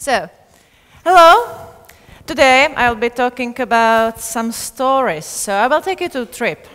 So, hello. Today I'll be talking about some stories. So I will take you to a trip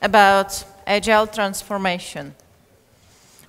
about agile transformation.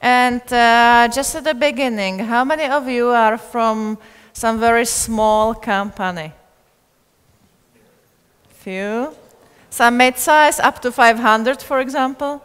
And uh, just at the beginning, how many of you are from some very small company? Few. Some mid-size, up to 500, for example?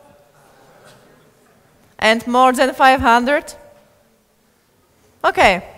And more than 500? Okay.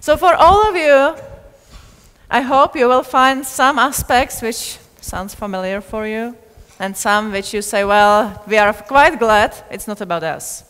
So for all of you, I hope you will find some aspects which sounds familiar for you, and some which you say, well, we are quite glad it's not about us.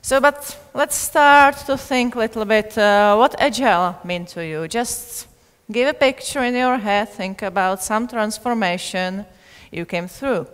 So, but let's start to think a little bit uh, what agile mean to you. Just give a picture in your head, think about some transformation you came through.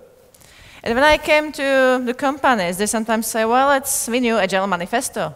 And when I came to the companies, they sometimes say, well, it's we knew Agile Manifesto.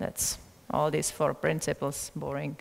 That's all these four principles, boring.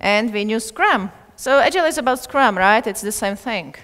And we knew Scrum. So Agile is about Scrum, right? It's the same thing.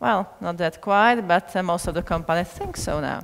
Well, not that quite, but uh, most of the companies think so now.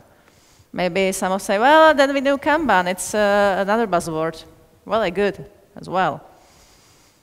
Maybe some will say, well, then we knew Kanban. It's uh, another buzzword. Well, good as well.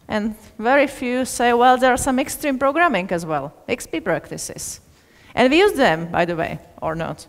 And very few say, well, there are some extreme programming as well, XP practices. And we use them, by the way, or not.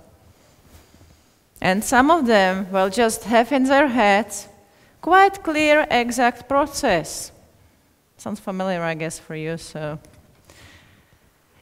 And some of them will just have in their heads quite clear, exact process. Sounds familiar, I guess, for you, so.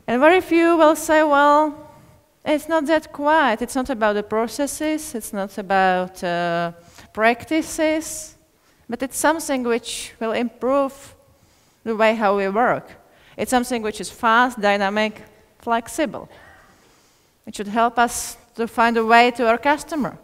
And very few will say, well, it's not that quiet. It's not about the processes, it's not about uh, practices, but it's something which will improve the way how we work. It's something which is fast, dynamic, flexible. It should help us to find a way to our customer.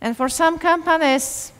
And for some companies,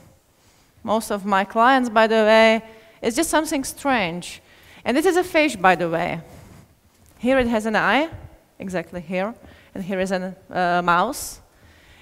most of my clients, by the way, it's just something strange. And this is a fish, by the way. Here it has an eye, exactly here, and here is a uh, mouse.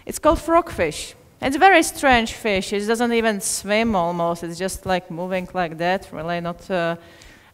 It's called frogfish. It's a very strange fish. It doesn't even swim almost. It's just like moving like that, really not uh,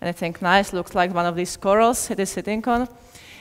anything nice. Looks like one of these corals it is sitting on.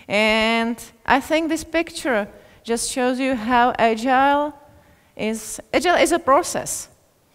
And I think this picture just shows you how agile is. Agile is a process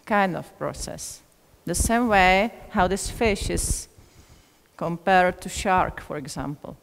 kind of process. The same way how this fish is compared to shark, for example.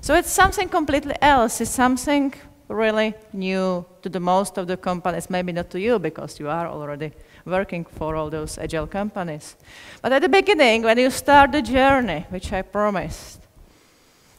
So it's something completely else. It's something really new to the most of the companies, maybe not to you because you are already working for all those agile companies. But at the beginning, when you start the journey, which I promised,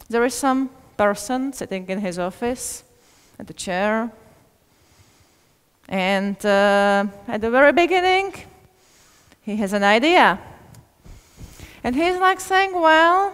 there is some person sitting in his office at the chair and uh, at the very beginning, he has an idea. And he's like saying, Well,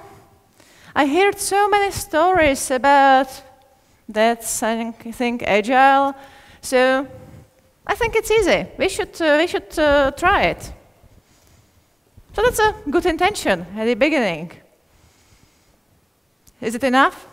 I heard so many stories about that thing, agile, so I think it's easy. We should, uh, we should uh, try it. So that's a good intention at the beginning. Is it enough?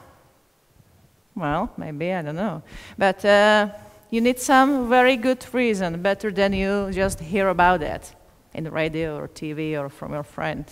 Well, maybe, I don't know. But uh, you need some very good reason, better than you just hear about it in the radio or TV or from your friend.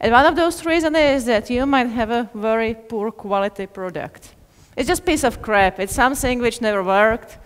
And one of those reasons is that you might have a very poor quality product. It's just piece of crap. It's something which never worked,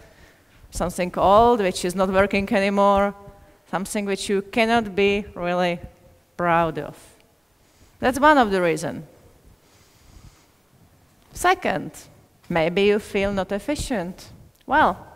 something old which is not working anymore, something which you cannot be really proud of. That's one of the reasons. Second, maybe you feel not efficient. Well,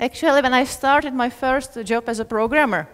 Actually, when I started my first job as a programmer,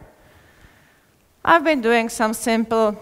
I've been doing some simple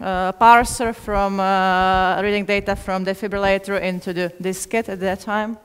uh, parser from uh, reading data from the defibrillator into the diskette at that time,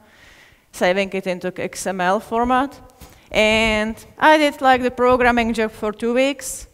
saving it into XML format. And I did like the programming job for two weeks,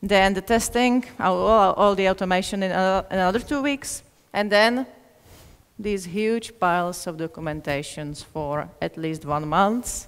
then the testing, all, all the automation in uh, another two weeks, and then these huge piles of documentations for at least one month.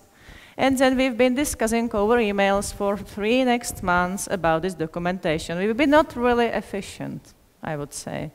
And then we've been discussing over emails for three next months about this documentation. We've been not really efficient, I would say.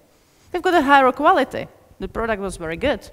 We've got a higher quality. The product was very good.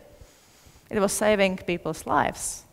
It was saving people's lives.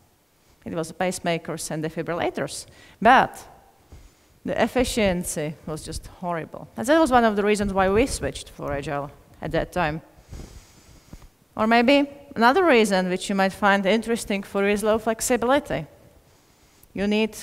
It was pacemakers and defibrillators. But the efficiency was just horrible. And that was one of the reasons why we switched for Agile at that time. Or maybe another reason which you might find interesting for is low flexibility. You need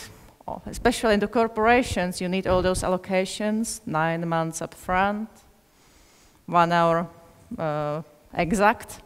especially in the corporations, you need all those allocations, nine months up front, one hour uh, exact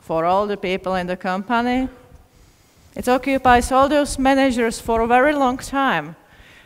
for all the people in the company. It occupies all those managers for a very long time.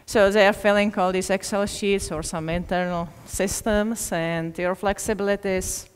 So they are filling all these Excel sheets or some internal systems, and your flexibility is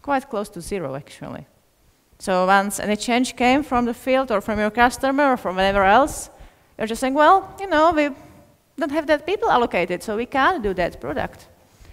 quite close to zero, actually. So once any change came from the field or from your customer or from wherever else, you're just saying, well, you know, we don't have that people allocated, so we can't do that product.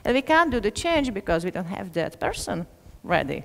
And we can't do the change because we don't have that person ready.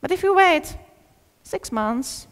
But if you wait six months,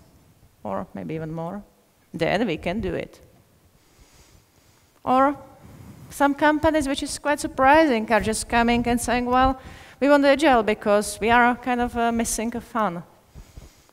or maybe even more, then we can do it. Or some companies, which is quite surprising, are just coming and saying, well, we want the agile because we are kind of uh, missing a fun.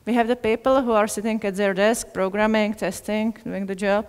We have the people who are sitting at their desk, programming, testing, doing the job,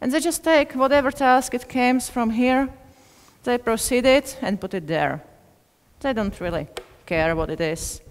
and they just take whatever task it comes from here, they proceed it and put it there. They don't really care what it is.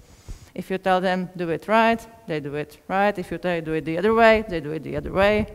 If you tell them do it right, they do it right. If you tell do it the other way, they do it the other way.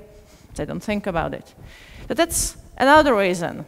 They don't think about it. But that's another reason.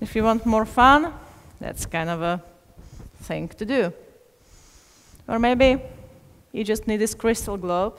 If you want more fun, that's kind of a thing to do. Or maybe you just need this crystal globe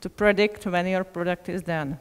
to predict when your product is done.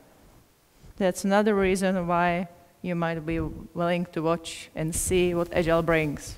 That's another reason why you might be willing to watch and see what Agile brings.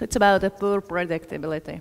It's about the poor predictability.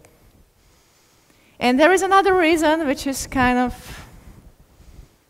And there is another reason which is kind of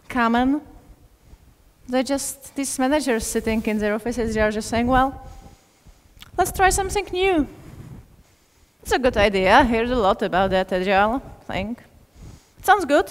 common. They're just these managers sitting in their offices, they are just saying, well, let's try something new. It's a good idea. I heard a lot about that agile thing. It sounds good.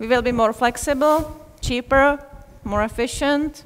We will be more flexible, cheaper, more efficient.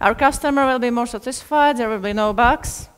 Our customer will be more satisfied. There will be no bugs.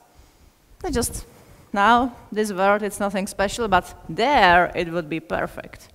They just now this word it's nothing special, but there it would be perfect.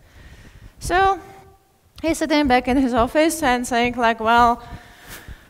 So he's sitting back in his office and saying like, well,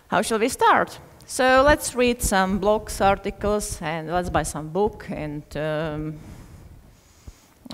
how shall we start? So let's read some blogs, articles, and let's buy some book and um,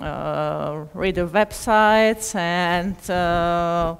uh, read the websites. And uh,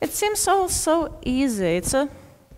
it seems all so easy. It's a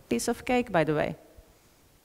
piece of cake, by the way.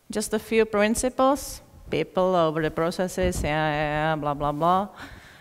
Just a few principles, people over the processes, yeah, yeah, blah, blah, blah,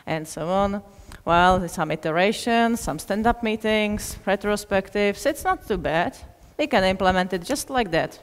and so on. Well, some iterations, some stand-up meetings, retrospectives. It's not too bad. We can implement it just like that.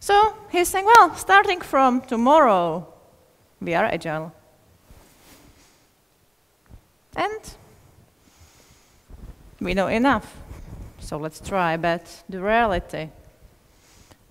So he's saying, well, starting from tomorrow, we are agile. And we know enough. So let's try, but the reality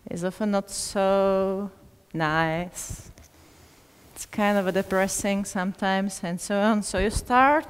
is often not so nice. It's kind of depressing sometimes and so on. So you start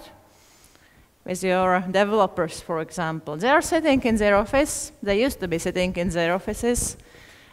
with your developers, for example. They are sitting in their office. They used to be sitting in their offices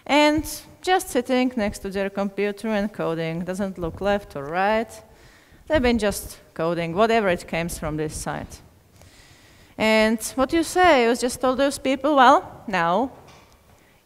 and just sitting next to their computer and coding. Doesn't look left or right. They've been just coding, whatever it comes from this side. And what you say was just told those people, well, now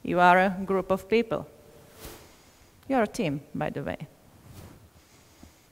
you are a group of people. You're a team, by the way.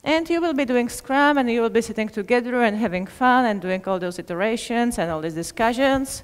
And you will be doing Scrum, and you will be sitting together and having fun and doing all those iterations and all these discussions.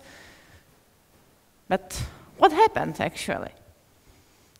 But what happened, actually?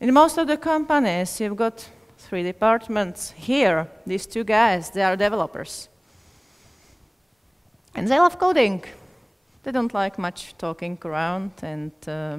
In most of the companies, you've got three departments. Here, these two guys, they are developers. And they love coding. They don't like much talking around, and uh,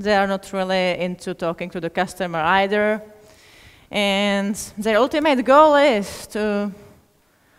they are not really into talking to the customer either. And their ultimate goal is to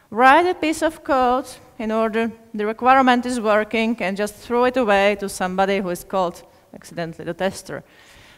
write a piece of code in order the requirement is working and just throw it away to somebody who is called accidentally the tester.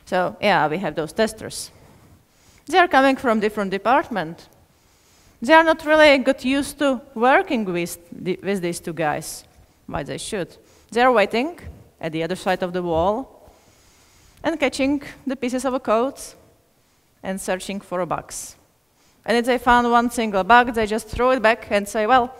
So yeah, we have those testers. They are coming from different departments. They are not really got used to working with, the, with these two guys, why they should. They are waiting at the other side of the wall and catching the pieces of a code and searching for a bugs. And if they found one single bug, they just throw it back and say, well,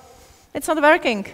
it's not working.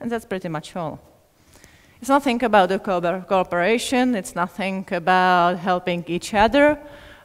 And that's pretty much all. It's nothing about the cooperation, it's nothing about helping each other.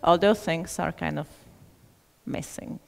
although things are kind of missing.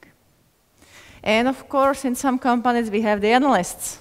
And of course, in some companies, we have the analysts.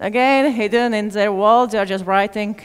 Again, hidden in their walls, they're just writing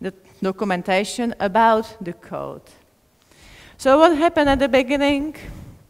the documentation about the code. So what happened at the beginning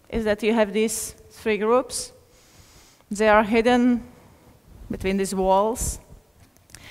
is that you have these three groups. They are hidden between these walls.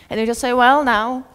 And you just say, well, now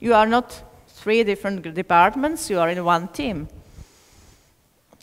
you are not three different departments, you are in one team.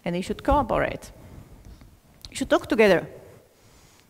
And you should cooperate. You should talk together.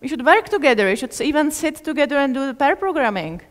You should work together. You should even sit together and do the pair programming.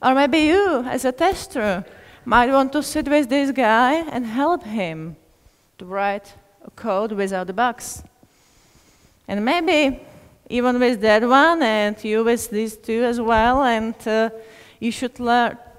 Or maybe you, as a tester, might want to sit with this guy and help him to write a code without the bugs. And maybe even with that one and you with these two as well, and uh, you should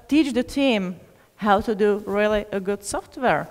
teach the team how to do really a good software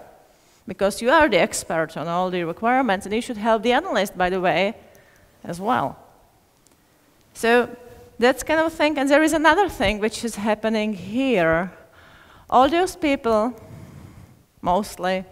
because you are the expert on all the requirements and you should help the analyst, by the way, as well. So that's kind of thing. And there is another thing which is happening here. All those people mostly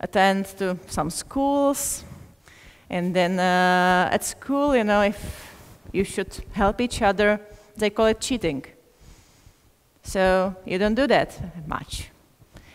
attend to some schools, and then uh, at school, you know, if you should help each other, they call it cheating. So you don't do that much.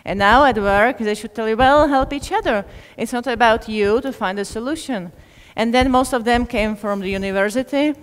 And now at work, they should tell you, well, help each other. It's not about you to find a solution. And then most of them came from the university.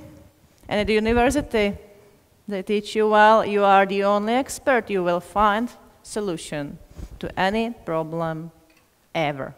And at the university, they teach you, well, you are the only expert. You will find solution to any problem ever.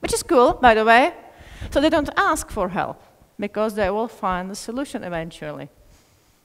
Which is cool, by the way. So they don't ask for help because they will find the solution eventually.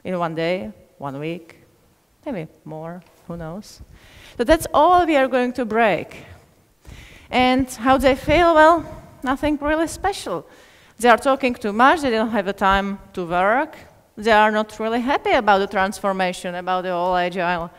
In one day, one week, maybe more, who knows. So that's all we are going to break. And how they feel? Well, nothing really special. They are talking too much, they don't have the time to work. They are not really happy about the transformation, about the whole agile.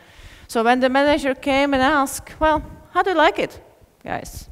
So when the manager came and asked, well, how do you like it, guys?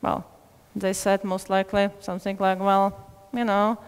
Well, they said most likely something like, well, you know,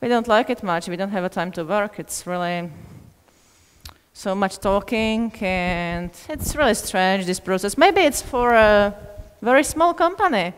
we don't like it much. We don't have a time to work. It's really so much talking, and it's really strange, this process. Maybe it's for a very small company.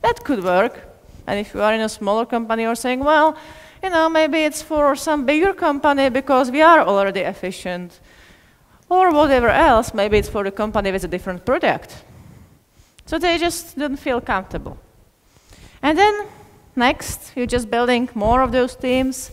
That could work. And if you are in a smaller company, you're saying, well, you know, maybe it's for some bigger company because we are already efficient. Or whatever else, maybe it's for the company with a different product. So they just don't feel comfortable. And then next, you're just building more of those teams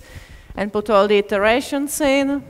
and put all the iterations in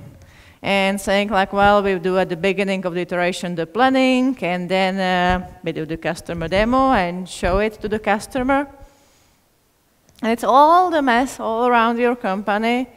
and saying like, well, we do at the beginning of the iteration the planning, and then uh, we do the customer demo and show it to the customer. And it's all the mess all around your company.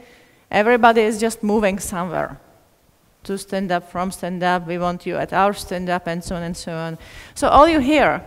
Everybody is just moving somewhere to stand up, from stand up, we want you at our stand up, and so on and so on. So all you hear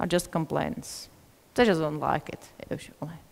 are just complaints. They just don't like it, usually.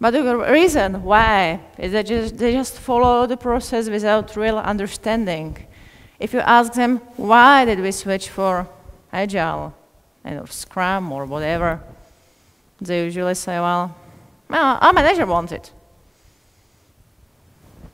But the reason why is that just, they just follow the process without real understanding. If you ask them, why did we switch for Agile and or Scrum or whatever, they usually say, well, well our manager wanted.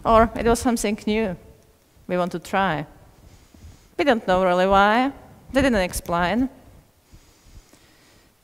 Or it was something new we want to try. We don't know really why. They didn't explain.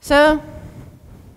So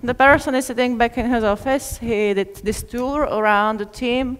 the person is sitting back in his office. He did this tour around the team,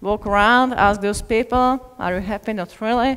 walk around, ask those people, are you happy? Not really.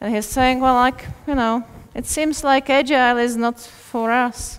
And he's saying, well, like, you know, it seems like Agile is not for us.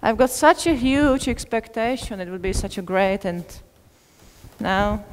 I've got such a huge expectation. It would be such a great, and now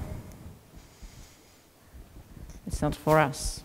it's not for us.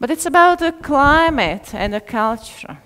But it's about the climate and the culture.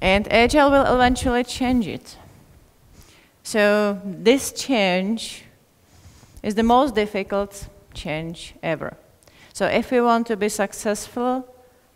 And Agile will eventually change it. So this change is the most difficult change ever. So if we want to be successful,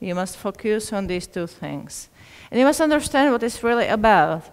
you must focus on these two things. And you must understand what it's really about.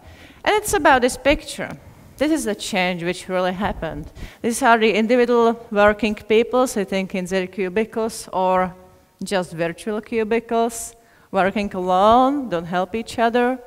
And it's about this picture. This is the change which really happened. These are the individual working people sitting in their cubicles or just virtual cubicles working alone, don't help each other.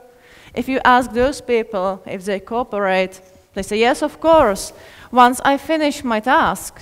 If you ask those people if they cooperate, they say, yes, of course. Once I finish my task,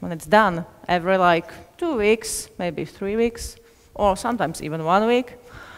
when it's done, every like two weeks, maybe three weeks, or sometimes even one week,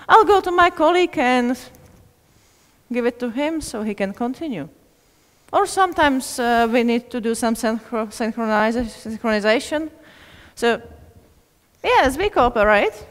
I'll go to my colleague and give it to him so he can continue. Or sometimes uh, we need to do some synchro synchronization. So, yes, we cooperate.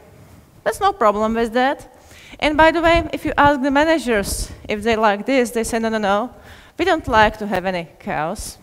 There's no problem with that. And by the way, if you ask the managers if they like this, they say, no, no, no, we don't like to have any chaos.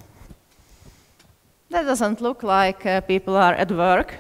That doesn't look like uh, people are at work.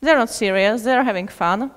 They're not serious, they're having fun.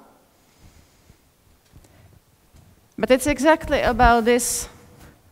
But it's exactly about this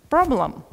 problem.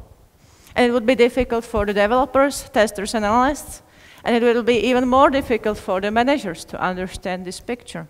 And it would be difficult for the developers, testers, and analysts, and it will be even more difficult for the managers to understand this picture.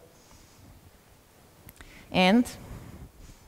And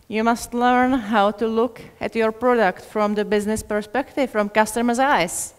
you must learn how to look at your product from the business perspective, from customer's eyes.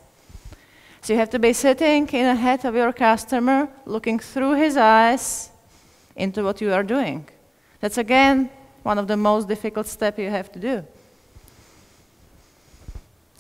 So you have to be sitting in the head of your customer, looking through his eyes into what you are doing. That's again one of the most difficult steps you have to do.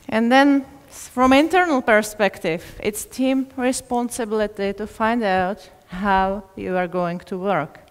And then from internal perspective, it's team responsibility to find out how you are going to work.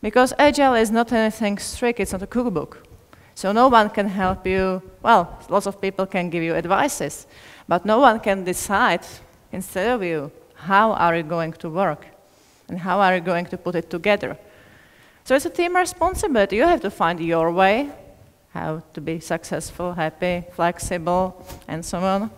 Because Agile is not anything strict, it's not a cookbook. So no one can help you, well, lots of people can give you advices, but no one can decide instead of you how are you going to work and how are you going to put it together. So it's a team responsibility. You have to find your way, how to be successful, happy, flexible, and so on.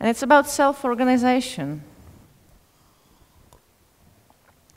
And it's about self-organization.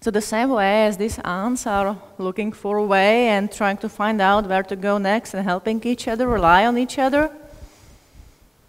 So the same way as these ants are looking for a way and trying to find out where to go next and helping each other, rely on each other,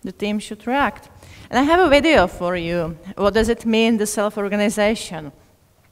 the team should react. And I have a video for you. What does it mean, the self-organization?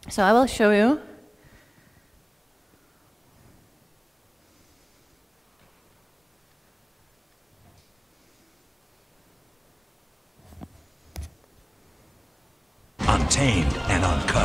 So I will show you. Untamed and uncut.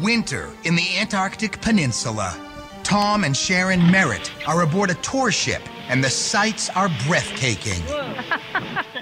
Winter in the Antarctic Peninsula. Tom and Sharon Merritt are aboard a tour ship, and the sights are breathtaking.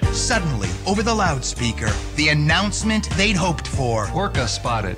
Suddenly, over the loudspeaker, the announcement they'd hoped for. Orca spotted.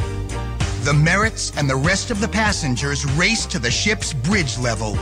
The Merritts and the rest of the passengers race to the ship's bridge level.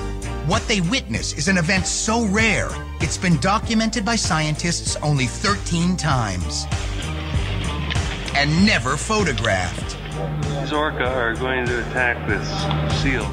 What they witness is an event so rare, it's been documented by scientists only 13 times. And never photographed. These orca are going to attack this seal.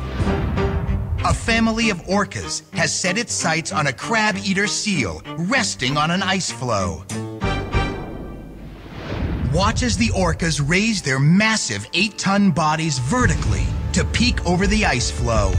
A family of orcas has set its sights on a crab eater seal resting on an ice floe. Watch as the orcas raise their massive eight ton bodies vertically to peek over the ice floe.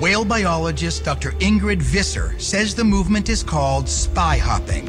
Whale biologist Dr. Ingrid Visser says the movement is called spy hopping.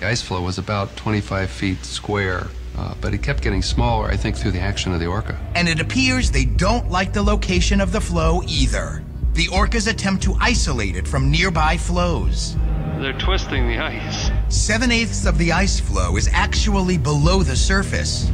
The ice floe was about 25 feet square, uh, but it kept getting smaller, I think, through the action of the orca. And it appears they don't like the location of the flow either. The orcas attempt to isolate it from nearby flows. They're twisting the ice. Seven eighths of the ice flow is actually below the surface.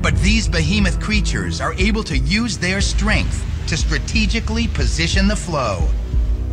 But these behemoth creatures are able to use their strength to strategically position the floe.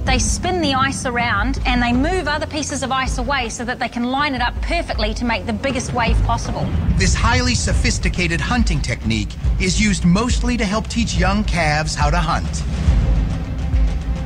They spin the ice around and they move other pieces of ice away so that they can line it up perfectly to make the biggest wave possible. This highly sophisticated hunting technique is used mostly to help teach young calves how to hunt.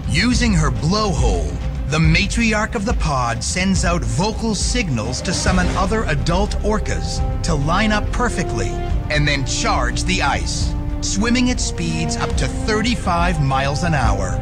Using her blowhole, the matriarch of the pod sends out vocal signals to summon other adult orcas to line up perfectly and then charge the ice, swimming at speeds up to 35 miles an hour.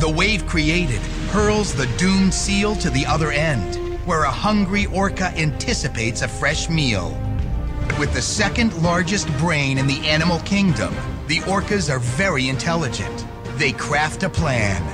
The wave created hurls the doomed seal to the other end, where a hungry orca anticipates a fresh meal. With the second largest brain in the animal kingdom, the orcas are very intelligent. They craft a plan.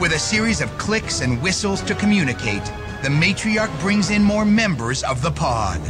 With a series of clicks and whistles to communicate, the matriarch brings in more members of the pod.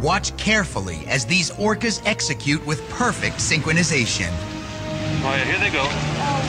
Watch carefully as these orcas execute with perfect synchronization. Oh yeah, here they go.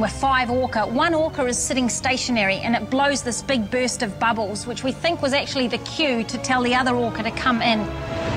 And we're five orca. One orca is sitting stationary and it blows this big burst of bubbles, which we think was actually the cue to tell the other orca to come in.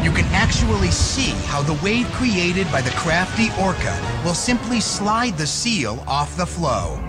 You can actually see how the wave created by the crafty orca will simply slide the seal off the floe.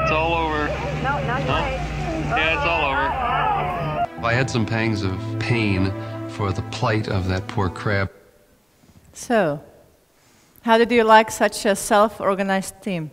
It's all over. No, not quite. Yeah, it's all over. I had some pangs of pain for the plight of that poor crab. So, how did you like such a self organized team?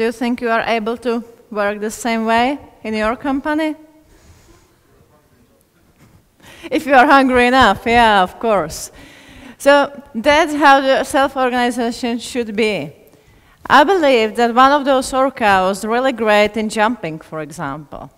Do you think you are able to work the same way in your company? if you are hungry enough, yeah, of course. So that's how the self-organization should be. I believe that one of those orca was really great in jumping, for example,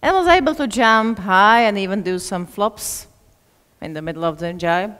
and was able to jump high and even do some flops in the middle of the jump.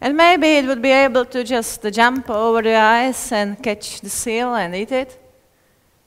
And maybe it would be able to just jump over the ice and catch the seal and eat it.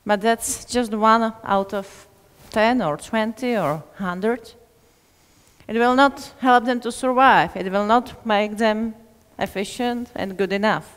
But that's just one out of 10 or 20 or 100. It will not help them to survive. It will not make them efficient and good enough.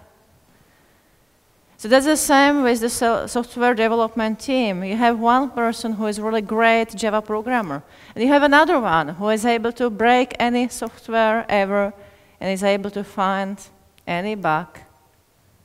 So that's the same with the software development team. You have one person who is really great Java programmer, and you have another one who is able to break any software ever and is able to find any bug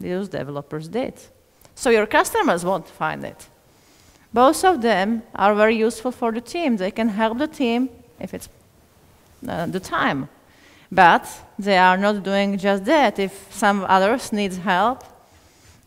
those developers did. So your customers won't find it. Both of them are very useful for the team. They can help the team if it's uh, the time. But they are not doing just that. If some others need help,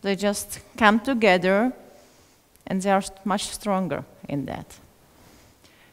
they just come together and they are much stronger in that.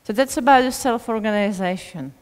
So that's about the self-organization.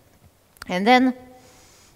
And then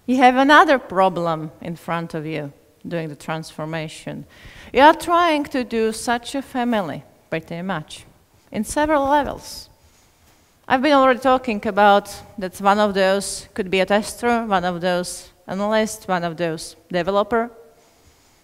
you have another problem in front of you doing the transformation. You are trying to do such a family, pretty much, in several levels. I've been already talking about that one of those could be a tester, one of those analyst, one of those developer.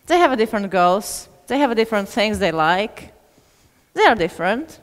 They have different goals. They have different things they like. They are different.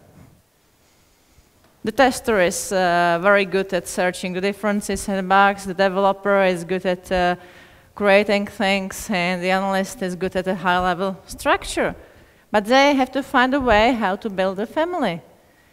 The tester is uh, very good at searching the differences and bugs. The developer is good at uh, creating things, and the analyst is good at a high-level structure. But they have to find a way how to build a family.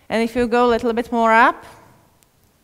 And if you go a little bit more up,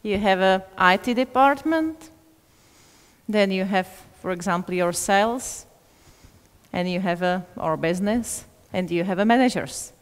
you have a IT department, then you have, for example, your sales, and you have a, or business, and you have a managers.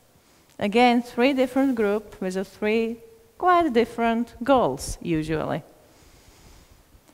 Again, three different groups with a three quite different goals, usually.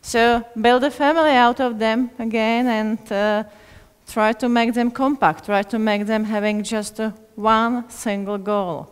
So build a family out of them again and uh, try to make them compact, try to make them having just uh, one single goal.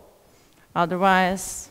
Otherwise,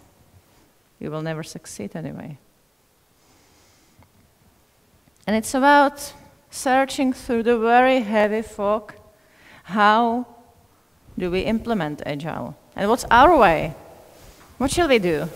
you will never succeed anyway. And it's about searching through the very heavy fog. How do we implement Agile? And what's our way? What shall we do?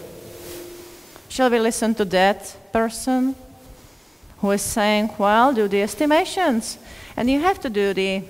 Shall we listen to that person who is saying, well, do the estimations? And you have to do the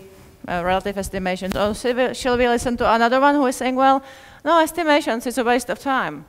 uh, relative estimations. Or shall we listen to another one who is saying, well, no, estimations is a waste of time.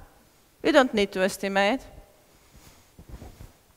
We don't need to estimate.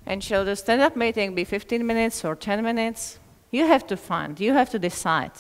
And shall the stand-up meeting be 15 minutes or 10 minutes? You have to find, you have to decide.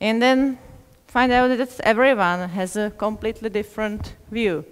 And then find out that everyone has a completely different view.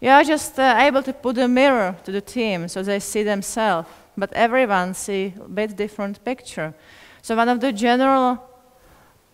You are just uh, able to put a mirror to the team so they see themselves, but everyone see a bit different picture. So one of the general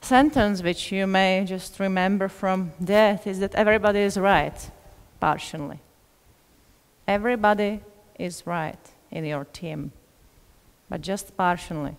sentence which you may just remember from that is that everybody is right, partially. Everybody is right in your team, but just partially.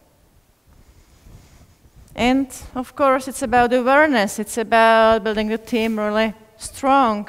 And of course, it's about awareness, it's about building the team really strong,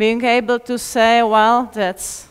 being able to say, well, that's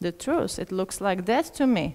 the truth. It looks like that to me.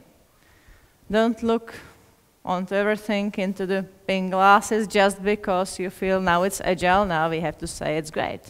Don't look onto everything into the pink glasses just because you feel now it's agile, now we have to say it's great.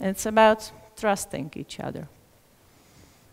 It's about trusting each other.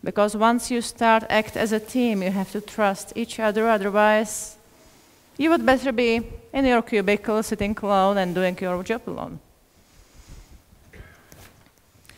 Because once you start act as a team, you have to trust each other, otherwise you would better be in your cubicle sitting alone and doing your job alone.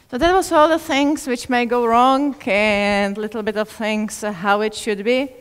So that was all the things which may go wrong and little bit of things uh, how it should be.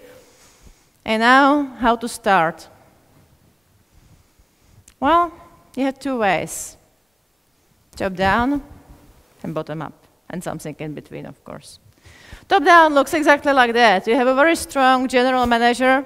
And now, how to start? Well, you have two ways top down and bottom up, and something in between, of course. Top down looks exactly like that. You have a very strong general manager,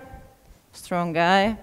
strong guy,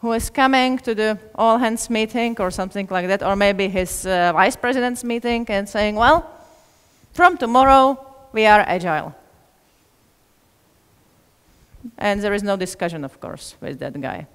who is coming to the all hands meeting or something like that, or maybe his uh, vice president's meeting and saying, Well, from tomorrow we are agile. And there is no discussion, of course, with that guy.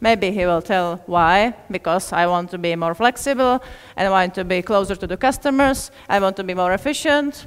Maybe he will tell why, because I want to be more flexible and I want to be closer to the customers, I want to be more efficient,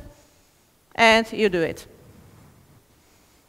and you do it.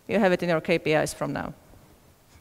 You have it in your KPIs from now.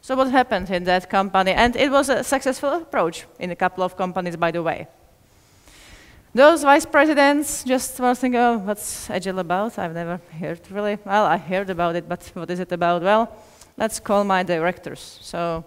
So what happened in that company? And it was a successful approach in a couple of companies, by the way. Those vice presidents just were thinking, oh, what's Agile about? I've never heard really. Well, I heard about it, but what is it about? Well, let's call my directors. So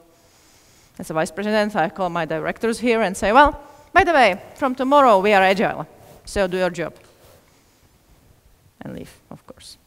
as a vice president, I call my directors here and say, well, by the way, from tomorrow we are agile, so do your job. And leave, of course.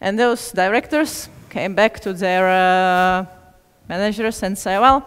And those directors came back to their uh, managers and say, well,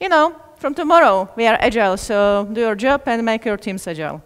you know, from tomorrow we are agile, so do your job and make your teams agile.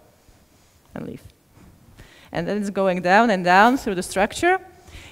And leave. And then it's going down and down through the structure.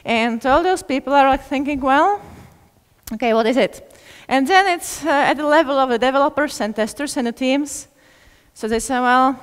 And all those people are like thinking, well, okay, what is it? And then it's uh, at the level of the developers and testers and the teams. So they say, well,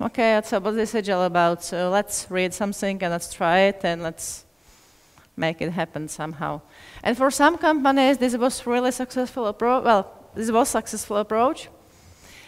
okay, so what is this Agile about? So let's read something and let's try it and let's make it happen somehow. And for some companies, this was really successful approach. Well, this was successful approach.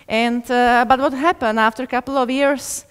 And uh, but what happened after a couple of years?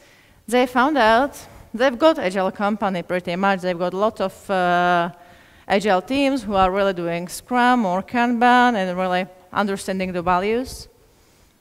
They found out they've got agile company pretty much. They've got a lot of uh, agile teams who are really doing Scrum or Kanban and really understanding the values.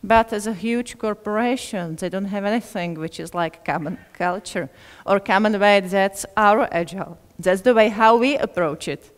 But as a huge corporation, they don't have anything which is like common culture or common way that's our agile. That's the way how we approach it.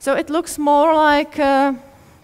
So it looks more like a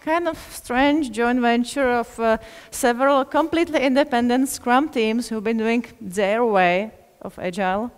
kind of strange joint venture of uh, several completely independent Scrum teams who've been doing their way of agile.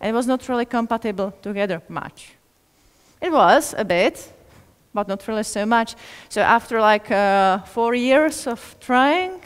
And it was not really compatible together much. It was a bit, but not really so much. So after like uh, four years of trying,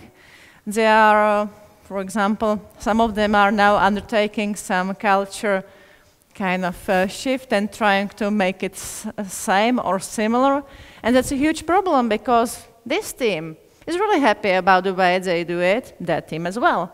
they are, uh, for example, some of them are now undertaking some culture kind of uh, shift and trying to make it uh, same or similar. And that's a huge problem because this team is really happy about the way they do it, that team as well.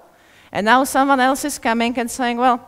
And now someone else is coming and saying, well,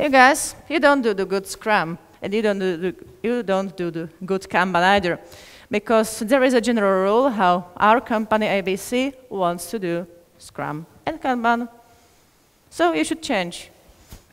you guys, you don't do the good Scrum and you don't do the, you don't do the good Kanban either. Because there is a general rule how our company ABC wants to do Scrum and Kanban. So you should change.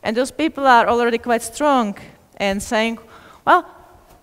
And those people are already quite strong and saying, well,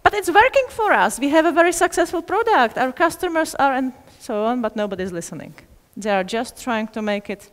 but it's working for us. We have a very successful product. Our customers are, and so on, but nobody's listening. They are just trying to make it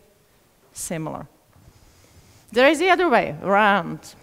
similar. There is the other way around.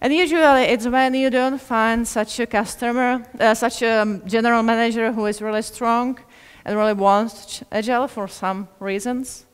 And usually it's when you don't find such a customer, uh, such a general manager who is really strong and really wants Agile for some reasons.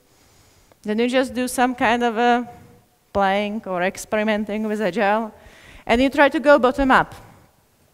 Then you just do some kind of a playing or experimenting with Agile, and you try to go bottom up.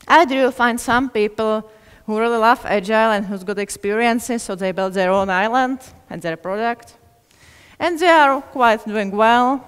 Either you find some people who really love Agile and who's got experiences, so they build their own island and their product, and they are quite doing well,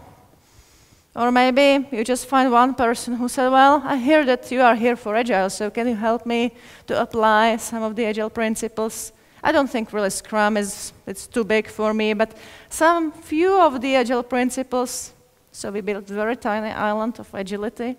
or maybe you just find one person who said, Well, I hear that you are here for Agile, so can you help me to apply some of the Agile principles? I don't think really Scrum is it's too big for me, but some few of the Agile principles. So we built a very tiny island of agility.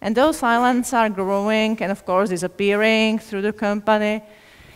And those islands are growing and, of course, disappearing through the company.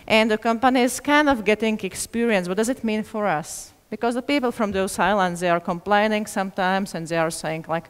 And the company is kind of getting experience. What does it mean for us? Because the people from those islands, they are complaining sometimes and they are saying like,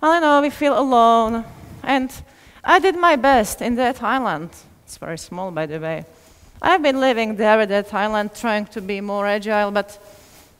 well, you know, we feel alone. And I did my best in that island. It's very small, by the way. I've been living there at that island trying to be more agile, but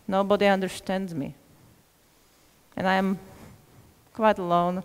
nobody understands me. And I'm quite alone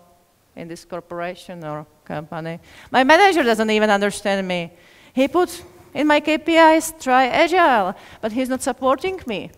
in this corporation or company. My manager doesn't even understand me. He puts in my KPIs, try agile, but he's not supporting me.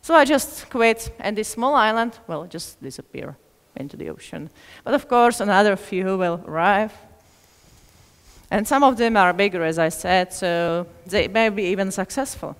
So I just quit, and this small island will just disappear into the ocean. But of course, another few will arrive. And some of them are bigger, as I said, so they may be even successful.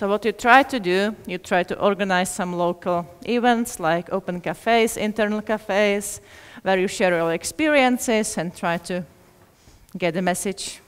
So what you try to do, you try to organize some local events like open cafes, internal cafes, where you share your experiences and try to get the message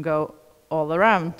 go all around.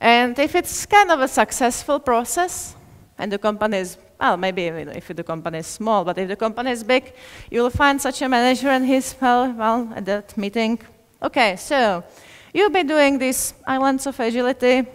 And if it's kind of a successful process, and the company is, well, maybe if the company is small, but if the company is big, you'll find such a manager and he's, well, well at that meeting, okay, so you'll be doing these islands of agility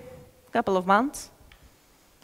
couple of months.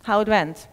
How it went?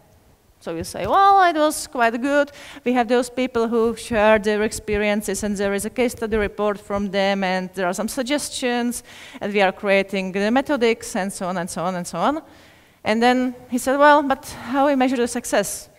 So you say, well, it was quite good. We have those people who share their experiences, and there is a case study report from them, and there are some suggestions, and we are creating the methodics, and so on, and so on, and so on. And then he said, well, but how we measure the success?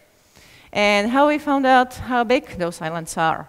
And how we found out how big those islands are?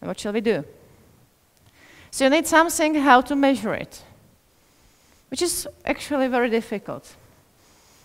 And what shall we do? So you need something how to measure it, which is actually very difficult.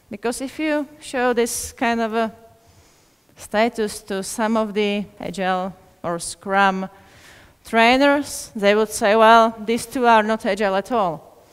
Because if you show this kind of a status to some of the Agile or Scrum trainers, they would say, well, these two are not Agile at all.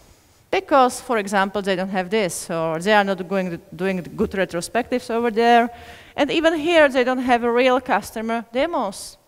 Because, for example, they don't have this, or they are not going doing good retrospectives over there. And even here, they don't have a real customer demos.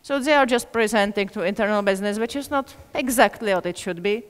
So they are just presenting to internal business, which is not exactly what it should be.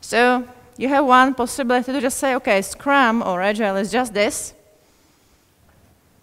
So you have one possibility to just say, okay, Scrum or Agile is just this,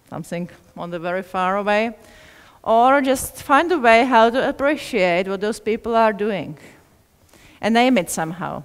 something on the very far away, or just find a way how to appreciate what those people are doing and name it somehow.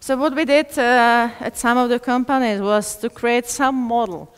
So what we did uh, at some of the companies was to create some model.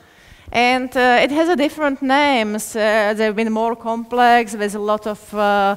And uh, it has a different names. Uh, they've been more complex. There's a lot of uh,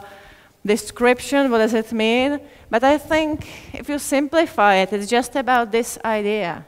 description. What does it mean? But I think if you simplify it, it's just about this idea.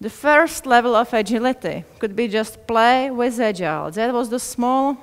The first level of agility could be just play with agile. That was the small,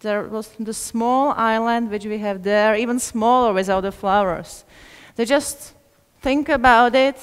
there was the small island which we have there, even smaller without the flowers. They just think about it,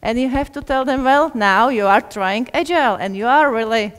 and you have to tell them, well, now you are trying agile, and you are really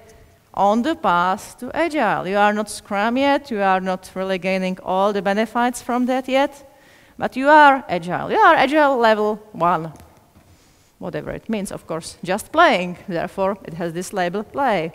on the path to agile. You are not Scrum yet, you are not really gaining all the benefits from that yet, but you are agile. You are agile level one, whatever it means, of course, just playing. Therefore, it has this label play.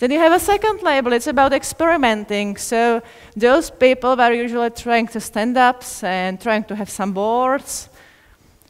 Then you have a second label, it's about experimenting. So those people were usually trying to stand ups and trying to have some boards.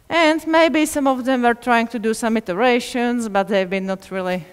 And maybe some of them were trying to do some iterations, but they've been not really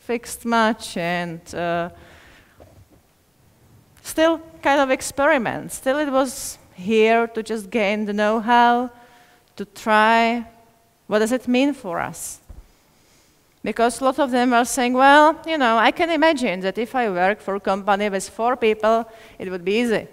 fixed much and uh, still kind of experiment. Still it was here to just gain the know how, to try what does it mean for us. Because a lot of them are saying, well, you know, I can imagine that if I work for a company with four people, it would be easy.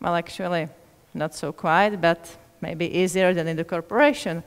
Well, actually, not so quite, but maybe easier than in the corporation.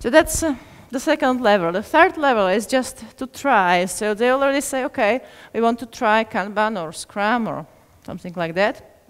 So that's uh, the second level. The third level is just to try. So they already say, okay, we want to try Kanban or Scrum or something like that.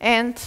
And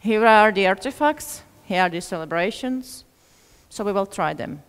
here are the artifacts, here are the celebrations, so we will try them.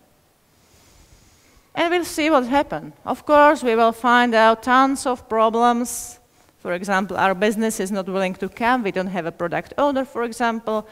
And we'll see what happens. Of course, we will find out tons of problems. For example, our business is not willing to come. We don't have a product owner, for example.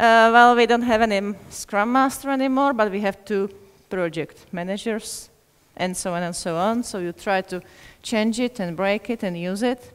Uh, well, we don't have any Scrum Master anymore, but we have two project managers, and so on and so on. So you try to change it and break it and use it.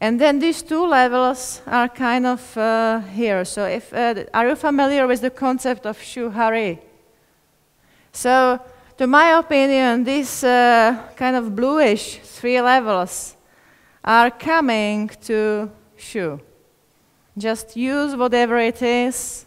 And then these two levels are kind of uh, here. So if, uh, are you familiar with the concept of Shuhari? So to my opinion, these uh, kind of bluish three levels are coming to Shu. Just use whatever it is,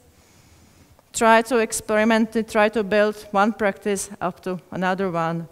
try to experiment try to build one practice up to another one.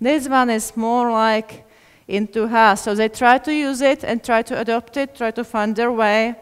This one is more like into Ha. So they try to use it and try to adopt it, try to find their way.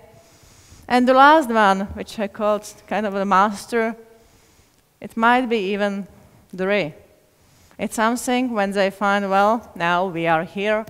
And the last one, which I called kind of a master, it might be even the Ri. It's something when they find, well, now we are here,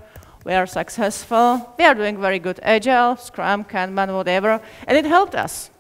we are successful, we are doing very good agile, Scrum, Kanban, whatever, and it helped us.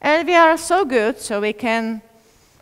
And we are so good, so we can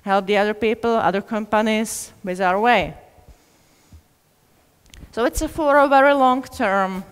help the other people, other companies with our way. So it's for a very long term.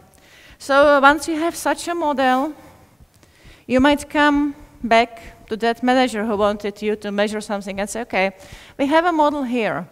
So once you have such a model, you might come back to that manager who wanted you to measure something and say, okay, we have a model here.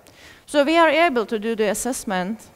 So we are able to do the assessment.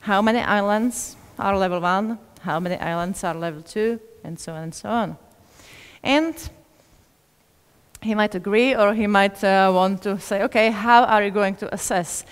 How many islands are level one? how many islands are level 2, and so on and so on. And he might agree or he might uh, want to say, okay, how are you going to assess?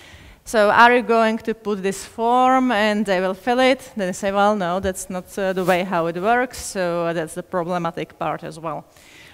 So are you going to put this form and they will fill it? Then they say, well, no, that's not uh, the way how it works, so that's the problematic part as well.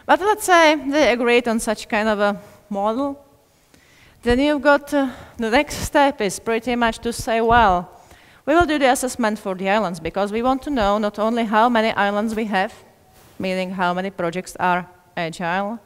But let's say they agreed on such kind of a model. Then you've got uh, the next step is pretty much to say, well, we will do the assessment for the islands because we want to know not only how many islands we have, meaning how many projects are agile,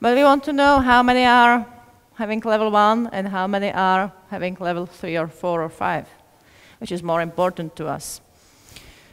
but we want to know how many are having level one and how many are having level three or four or five, which is more important to us.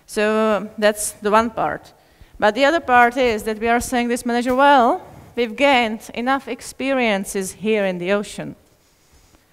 So that's the one part. But the other part is that we are saying this manager, well, we've gained enough experiences here in the ocean.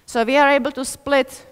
So we are able to split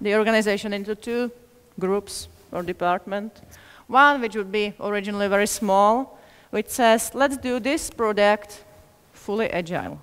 the organization into two groups or department. One which would be originally very small, which says, let's do this product fully agile.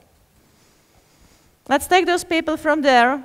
Let's take those people from there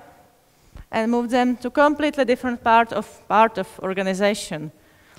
and move them to completely different part of part of organization.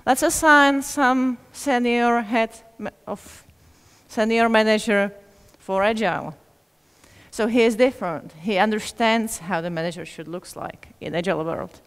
Let's assign some senior head of senior manager for agile. So he is different. He understands how the manager should look like in agile world.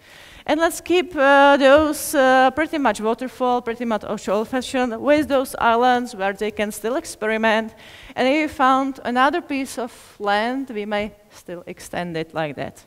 And let's keep uh, those uh, pretty much waterfall, pretty much old-fashioned, with those islands where they can still experiment. And if we found another piece of land, we may still extend it like that.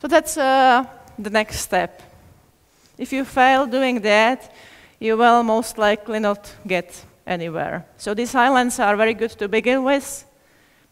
So that's uh, the next step. If you fail doing that, you will most likely not get anywhere. So these islands are very good to begin with,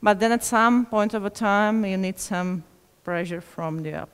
but then at some point of a time, you need some pressure from the up.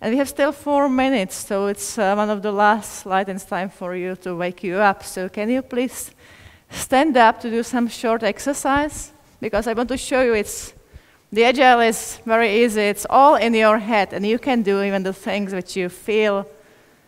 And we have still four minutes, so it's uh, one of the last slides, and it's time for you to wake you up. So can you please stand up to do some short exercise? Because I want to show you it's the agile is very easy. It's all in your head, and you can do even the things which you feel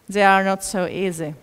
they are not so easy.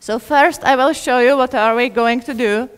So first, I will show you what are we going to do,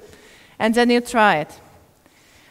and then you try it.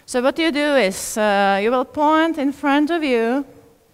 So what you do is uh, you will point in front of you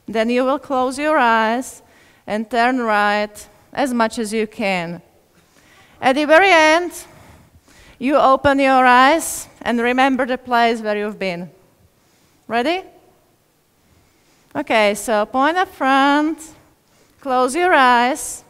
then you will close your eyes and turn right as much as you can. At the very end, you open your eyes and remember the place where you've been. Ready? Okay, so point up front, close your eyes,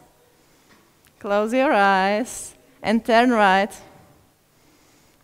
close your eyes, and turn right.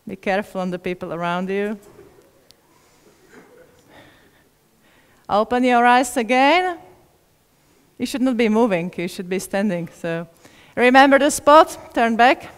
Be careful on the people around you. Open your eyes again. You should not be moving, you should be standing. So remember the spot, turn back.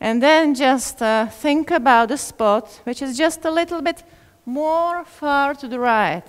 And then just uh, think about the spot, which is just a little bit more far to the right.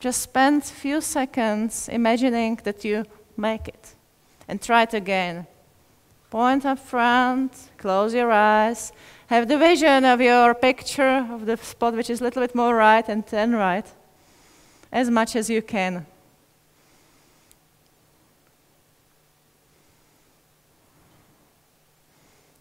Just spend a few seconds imagining that you make it. And try it again. Point up front, close your eyes, have the vision of your picture of the spot which is a little bit more right and then right, as much as you can.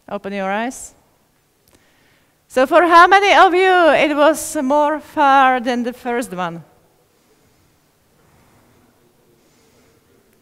Open your eyes. So, for how many of you it was more far than the first one?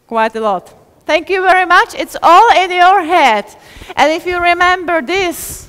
Quite a lot. Thank you very much. It's all in your head. And if you remember this,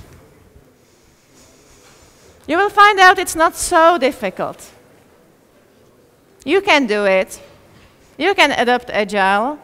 you will find out it's not so difficult. You can do it. You can adopt Agile.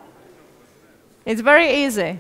It's very easy.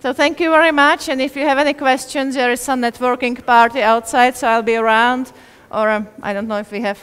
So thank you very much. And if you have any questions, there is some networking party outside, so I'll be around. Or um, I don't know if we have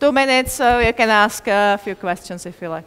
two minutes, so you can ask a few questions if you like.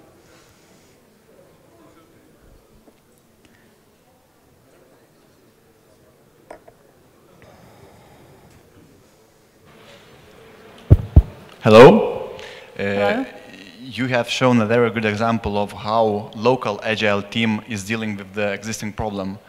Hello. Uh, Hello. You have shown a very good example of how local agile team is dealing with the existing problem.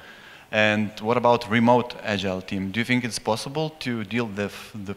And what about remote agile team? Do you think it's possible to deal with the,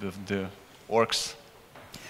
with the orgs?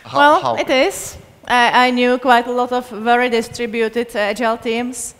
How, well, how? it is. I, I, knew quite a lot of very distributed agile teams,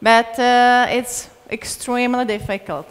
but uh, it's extremely difficult.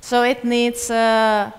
So it needs uh,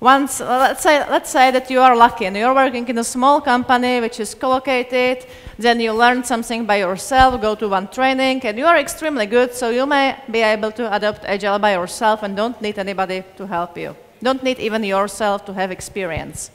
Once, uh, let's say, let's say that you are lucky and you're working in a small company which is collocated, then you learn something by yourself, go to one training, and you are extremely good, so you may be able to adopt Agile by yourself and don't need anybody to help you. Don't need even yourself to have experience.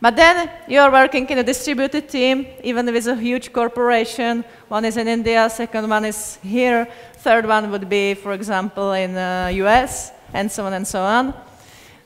But then you are working in a distributed team, even with a huge corporation. One is in India, second one is here, third one would be, for example, in the uh, US, and so on and so on.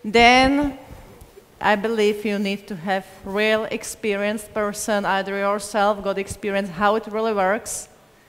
Then I believe you need to have real experienced person, either yourself got experience how it really works.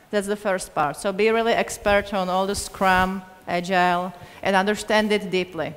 That's the first part. So be really expert on all the Scrum, Agile, and understand it deeply.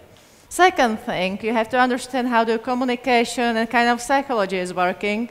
Second thing, you have to understand how the communication and kind of psychology is working.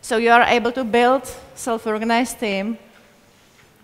So you are able to build self-organized team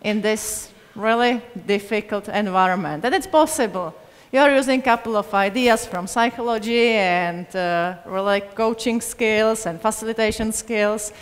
in this really difficult environment. And it's possible you're using a couple of ideas from psychology and uh, really coaching skills and facilitation skills,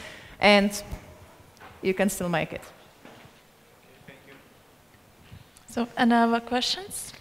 and you can still make it. So, any other questions?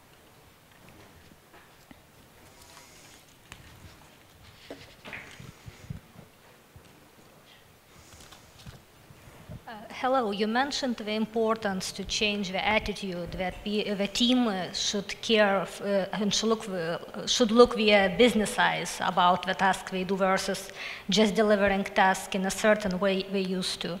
Hello, you mentioned the importance to change the attitude that the team uh, should care uh, and should look, uh, should look via business eyes about the task they do versus just delivering tasks in a certain way they used to.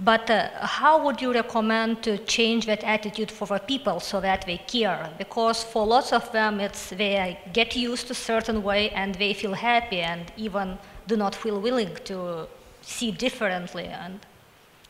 But uh, how would you recommend to change that attitude for the people so that they care? Because for lots of them, it's they get used to a certain way and they feel happy and even do not feel willing to see differently. And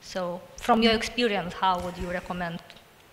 so, from your experience, how would you recommend?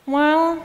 Well,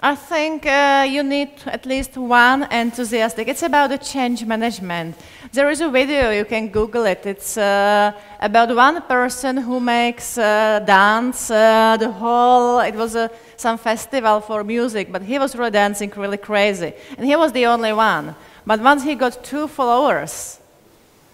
I think uh, you need at least one enthusiastic. It's about the change management. There is a video, you can Google it. It's uh, about one person who makes uh, dance uh, the whole, it was a, some festival for music, but he was really dancing really crazy. And he was the only one. But once he got two followers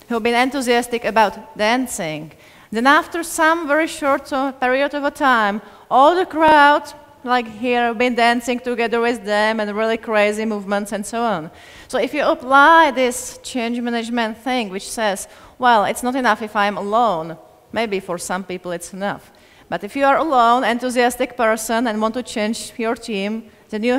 who've been enthusiastic about dancing, then after some very short uh, period of time, all the crowd, like here, have been dancing together with them and really crazy movements and so on. So if you apply this change management thing, which says, well, it's not enough if I'm alone. Maybe for some people it's enough. But if you are alone, enthusiastic person, and want to change your team, then you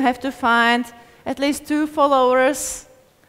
have to find at least two followers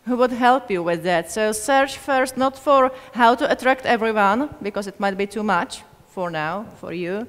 who would help you with that. So search first not for how to attract everyone, because it might be too much for now, for you,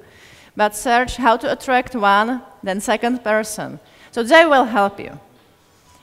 but search how to attract one, then second person. So they will help you.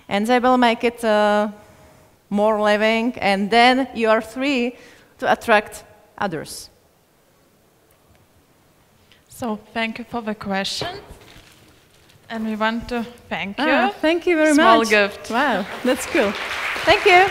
And they will make it uh, more living, and then you are free to attract others. So thank you for the question. And we want to thank you. Ah, thank you very Small much. Small gift. Wow, that's cool. Thank you.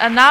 And now